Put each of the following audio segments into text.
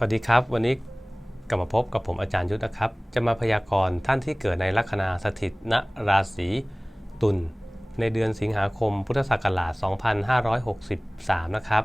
สวัสดีครับ วันนี้กลับมาพบกับผมอาจารย์ยุทธนะครับ จะมาพยากรณ์ท่านที่เกิดในลัคนาสถิตณราศีตุลในเดือนสิงหาคมพุทธศักราช 2563 นะครับ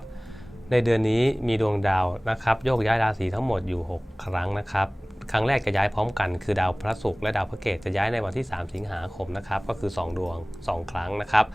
ในเดือนนี้มีดวงดาวนะครับโยกย้ายราศีทั้งหมดอยู่ 6 ครั้งนะครับ ครั้งแรกจะย้ายพร้อมกัน คือดาวพระศุกร์และดาวพระเกตจะย้ายในวันที่ 3 สิงหาคมนะครับก็คือ 2 ดวง 2 ครั้งนะครับ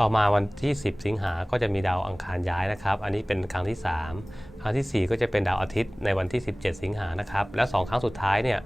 ต่อมาวันที่ 10 สิงหาก็จะมีดาวอังคารย้ายนะครับ อันนี้เป็นครั้งที่ 3 ครั้งทีสี่4 ก็จะเป็นดาวอาทิตย์ในวันที่ 17 สิงหานะครับ และ2ครั้งสุดท้ายเนี่ย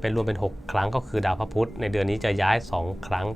เป็นรวมเป็น 6 ครั้งก็คือดาวพระพุธในเดือนนี้จะย้าย 2 ครั้ง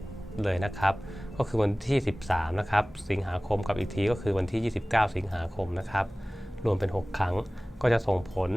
เลยนะครับ ก็คือวันที่ 13 นะครับ สิงหาคมกับอีกทีก็คือวันที่ 29 สิงหาคมนะครับ รวมเป็น 6 ครั้งก็จะส่งผล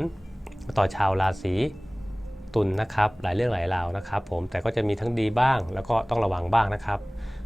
ต่อชาวราศี ตุนนะครับหลายเรื่องหลายราวนะครับผมแต่ก็จะมีทั้งดีบ้าง แล้วก็ต้องระวังบ้างนะครับ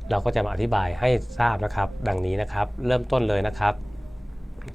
เราก็จะมาอธิบายให้ทราบนะครับ ดังนี้นะครับ เริ่มต้นเลยนะครับ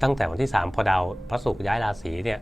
ตั้งแต่วันที่ 3 พอดาวพระศุกร์ย้ายราศีเนี่ย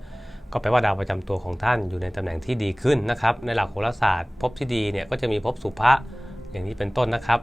ก็แปลว่าดาวประจำตัวของท่านอยู่ในตำแหน่งที่ดีขึ้นนะครับ ในหลักโหราศาสตร์ภพที่ดีเนี่ยก็จะมีภพสุภะอย่างนี้เป็นต้นนะครับ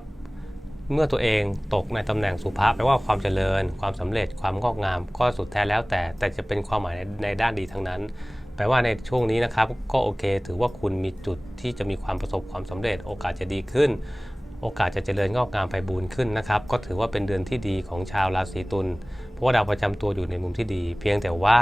เมื่อตัวเองตกในตำแหน่งสุภาพแปลว่าความเจริญ ความสำเร็จ ความงอกงาม ก็สุดแท้แล้วแต่ แต่จะเป็นความหมายในในด้านดีทั้งนั้น แปลว่าในช่วงนี้นะครับก็โอเค ถือว่าคุณมีจุดที่จะมีความประสบความสำเร็จ โอกาสจะดีขึ้น โอกาสจะเจริญงอกงามไปบูรขึ้นนะครับ ก็ถือว่าเป็นเดือนที่ดีของชาวราศีตุลเพราะว่าดาวประจำตัวอยู่ในมุมที่ดี เพียงแต่ว่า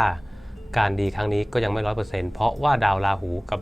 การดีครั้งนี้ก็ยังไม่ร้อยเปอร์เซ็นต์เพราะว่าดาวราหูกับ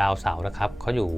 ดาวเสาร์นะครับเขาอยู่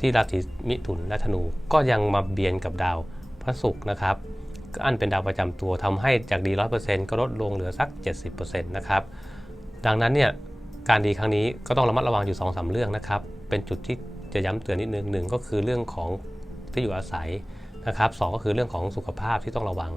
ที่ราศีมิถุนและธนูก็ยังมาเบียนกับดาวพระศุกร์นะครับก็อันเป็นดาวประจำตัวทำให้จากดี100%ก็ลดลงเหลือสัก 70%นะครับ ดังนั้นเนี่ยการดีครั้งนี้ก็ต้องระมัดระวังอยู่2อสเรื่องนะครับ เป็นจุดที่จะย้ำเตือนนิดนึงหนึ่งก็คือเรื่องของที่อยู่อาศัยนะครับสก็คือเรื่องของสุขภาพที่ต้องระวัง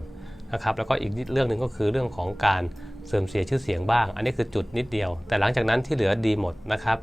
นะครับแล้วก็อีกเรื่องหนึ่งก็คือเรื่องของการเสื่อมเสียชื่อเสียงบ้าง อันนี้คือจุดนิดเดียว แต่หลังจากนั้นที่เหลือดีหมดนะครับ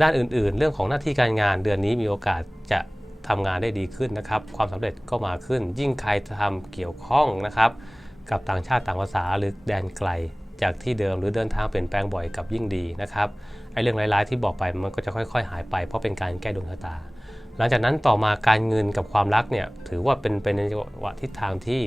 ด้านอื่นๆ เรื่องของหน้าที่การงานเดือนนี้มีโอกาสจะทำงานได้ดีขึ้นนะครับ ความสำเร็จก็มาขึ้น ยิ่งใครทำเกี่ยวข้องนะครับ กับต่างชาติต่างภาษาหรือแดนไกล จากที่เดิมหรือเดินทางเปลี่ยนแปลงบ่อยกับยิ่งดีนะครับไอ้เรื่องร้ายๆที่บอกไปมันก็จะค่อย ๆ หายไป เพราะเป็นการแก้ดวงชะตา หลังจากนั้นต่อมาการเงินกับความรักเนี่ยถือว่าเป็นเป็นในจังหวะทิศทางที่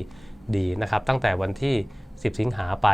ดีนะครับ ตั้งแต่วันที่ 10 สิงหาไป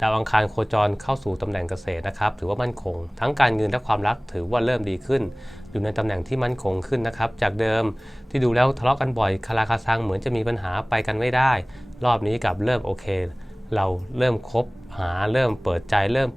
ดาวอังคารโคจรเข้าสู่ตำแหน่งเกษตรนะครับ ถือว่ามั่นคง ทั้งการเงินและความรักถือว่าเริ่มดีขึ้น อยู่ในตำแหน่งที่มั่นคงขึ้นนะครับ จากเดิมที่ดูแล้วทะเลาะกันบ่อยคาราคาซังเหมือนจะมีปัญหาไปกันไม่ได้ รอบนี้กลับเริ่มโอเค เราเริ่มคบหาเริ่มเปิดใจเริ่ม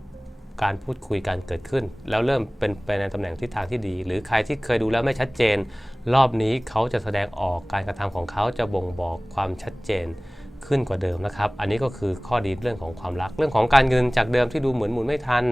การพูดคุยกันเกิดขึ้น แล้วเริ่มเป็นไปในตำแหน่งทิศทางที่ดี หรือใครที่เคยดูแล้วไม่ชัดเจน รอบนี้เขาจะแสดงออกการกระทำของเขาจะบ่งบอกความชัดเจนขึ้นกว่าเดิมนะครับ อันนี้ก็คือข้อดีเรื่องของความรัก เรื่องของการเงินจากเดิมที่ดูเหมือนหมุนไม่ทัน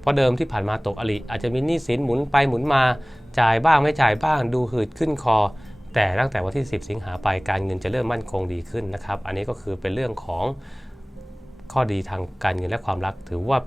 เพราะเดิมที่ผ่านมาตกอลิอาจจะมีหนี้สินหมุนไปหมุนมา จ่ายบ้างไม่จ่ายบ้าง ดูหืดขึ้นคอ แต่ตั้งแต่วันที่ 10 สิงหาไปการเงินจะเริ่มมั่นคงดีขึ้นนะครับ อันนี้ก็คือเป็นเรื่องของ ข้อดีทางการเงินและความรัก ถือว่า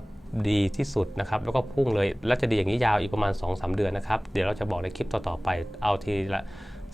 ดีที่สุดนะครับ แล้วก็พุ่งเลย แล้วจะดีอย่างนี้ยาวอีกประมาณ 2-3 เดือนนะครับ เดี๋ยวเราจะบอกในคลิปต่อๆไป เอาทีละ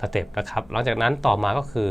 สเต็ปนะครับ หลังจากนั้นต่อมาก็คือ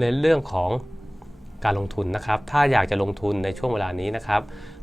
ในเรื่องของการลงทุนนะครับ ถ้าอยากจะลงทุนในช่วงเวลานี้นะครับ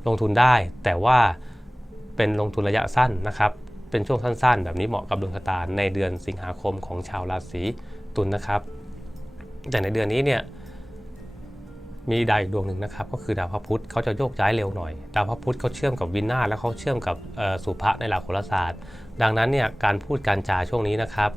ลงทุนได้แต่ว่าเป็นลงทุนระยะสั้นนะครับ เป็นช่วงสั้นๆ แบบนี้เหมาะกับดวงชะตาในเดือนสิงหาคมของชาวราศีตุลนนะครับ แต่ในเดือนนี้เนี่ย มีดาวอีกดวงหนึ่งนะครับก็คือดาวพระพุธเขาจะโยกย้ายเร็วหน่อย ดาวพระพุธเขาเชื่อมกับวินาศแล้วเขาเชื่อมกับสุภะในหลักโหราศาสตร์ ดังนั้นเนี่ยการพูดการจาช่วงนี้นะครับ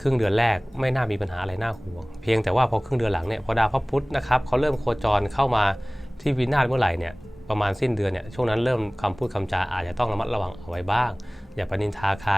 ครึ่งเดือนแรกไม่น่ามีปัญหาอะไรน่าห่วง เพียงแต่ว่าพอครึ่งเดือนหลังเนี่ยพอดาวพระพุธนะครับเขาเริ่มโคจรเข้ามาที่วินาศเมื่อไหร่เนี่ยประมาณสิ้นเดือนเนี่ยช่วงนั้นเริ่มคำพูดคำจาอาจจะต้องระมัดระวังเอาไว้บ้าง อย่าปนินทาใคร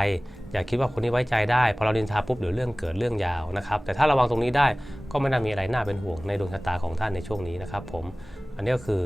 อย่าคิดว่าคนนี้ไว้ใจได้พอเรานินทาปุ๊บเดี๋ยวเรื่องเกิดเรื่องยาวนะครับแต่ถ้าระวังตรงนี้ได้ก็ไม่น่ามีอะไรน่าเป็นห่วงในดวงชะตาของท่านในช่วงนี้นะครับผมอันนี้ก็คือ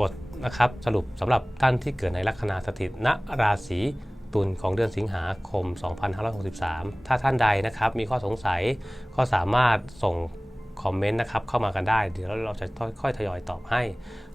บทนะครับสรุปสำหรับท่านที่เกิดในลัคนาสถิตณราศีตุลของเดือนสิงหาคม 2563 ถ้าท่านใดนะครับมีข้อสงสัยก็สามารถส่งคอมเมนต์นะครับเข้ามากันได้ เดี๋ยวเราจะค่อยๆทยอยตอบให้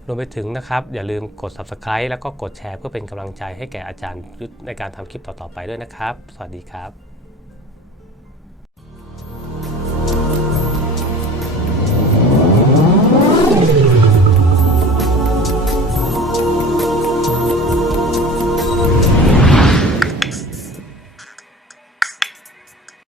รวมไปถึงนะครับ อย่าลืมกด subscribe แล้วก็กดแชร์เพื่อเป็นกำลังใจให้แก่อาจารย์ยุทธในการทำคลิปต่อๆไปด้วยนะครับ สวัสดีครับ